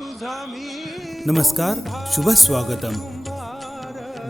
नमस्कार शुभ स्वागतम.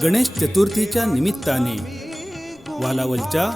गणेश चतुर्थीच्या निमित्ताने वालावलच्या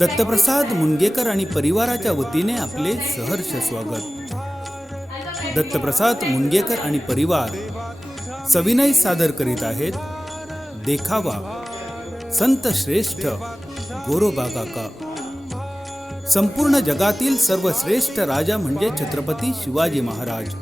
दत्तप्रसाद मुंगेकर आणि परिवाराच्या वतीने आपले सहर्ष स्वागत. दत्तप्रसाद मुनगेकर आणि परिवार सविनय सादर करीत आहेत. देखावा संत श्रेष्ठ गोरोबा काका. संपूर्ण जगातील सर्वश्रेष्ठ राजा म्हणजे छत्रपती शिवाजी महाराज.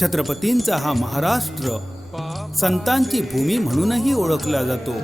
छत्रपतींचा हा महाराष्ट्र संतांची भूमी म्हणूनही ओळखला जातो.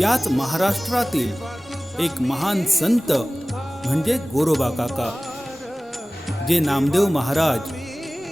याच महाराष्ट्रातील एक महान संत म्हणजे गोरोबा काका जे नामदेव महाराज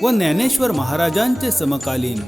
व ज्ञानेश्वर महाराजांचे समकालीन.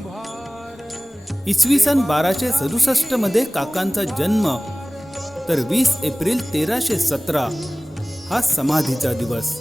इसवी सन बाराशे सदुसष्टमध्ये काकांचा जन्म तर वीस एप्रिल तेराशे सतरा हा समाधीचा दिवस.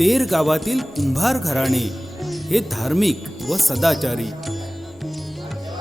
तेर गावातील कुंभार घराणे हे धार्मिक व सदाचारी.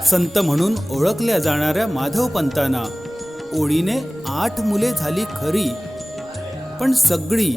संत म्हणून ओळखल्या जाणाऱ्या माधवपंतांना ओळीने आठ मुले झाली खरी पण सगळी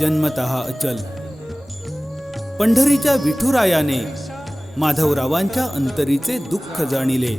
जन्मतः अचल. पंढरीच्या विठुरायाने माधवरावांच्या अंतरीचे दुःख जाणिले.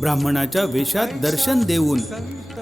ब्राह्मणाच्या वेशात दर्शन देऊन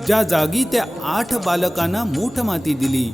ज्या जागी त्या आठ बालकांना मूठ माती दिली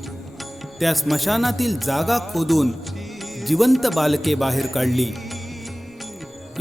त्या स्मशानातील जागा खोदून जिवंत बालके बाहेर काढली.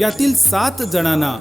यातील सात जणांना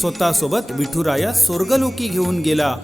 स्वतःसोबत विठुराया स्वर्गलोकी घेऊन गेला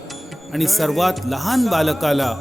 आणि सर्वात लहान बालकाला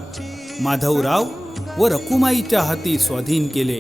माधवराव व रखुमाईच्या हाती स्वाधीन केले.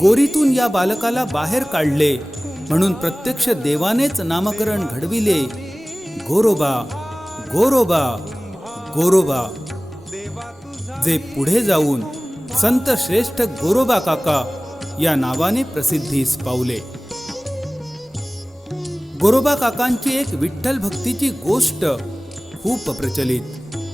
गोरीतून या बालकाला बाहेर काढले म्हणून प्रत्यक्ष देवानेच नामकरण घडविले. गोरोबा गोरोबा गोरोबा. जे पुढे जाऊन संत श्रेष्ठ गोरोबा काका या नावाने प्रसिद्धीस पावले. गोरोबा काकांची एक विठ्ठल भक्तीची गोष्ट खूप प्रचलित.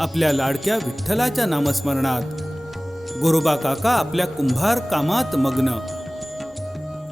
आपल्या लाडक्या विठ्ठलाच्या नामस्मरणात गोरोबा काका आपल्या कुंभार कामात मग्न.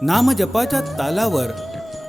नामजपाच्या तालावर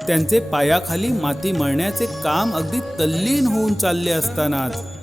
त्यांचे पायाखाली माती मळण्याचे काम अगदी तल्लीन होऊन चालले असतानाच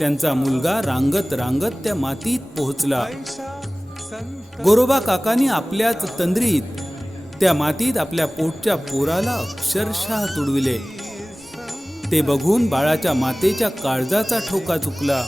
त्यांचा मुलगा रांगत रांगत त्या मातीत पोहोचला. गोरोबा काकांनी आपल्याच तंद्रीत त्या मातीत आपल्या पोटच्या पोराला अक्षरशः तुडविले. ते बघून बाळाच्या मातेच्या काळजाचा ठोका चुकला.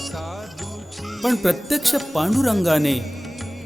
पण प्रत्यक्ष पांडुरंगाने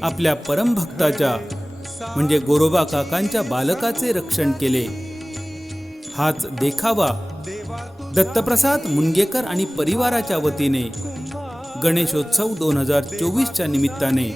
आपल्या परमभक्ताच्या म्हणजे गोरोबा काकांच्या बालकाचे रक्षण केले. हाच देखावा. दत्तप्रसाद मुंगेकर आणि परिवाराच्या वतीने गणेशोत्सव दोन हजार चोवीसच्या निमित्ताने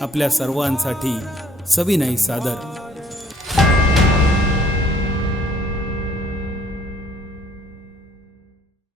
आपल्या सर्वांसाठी सविनय सादर.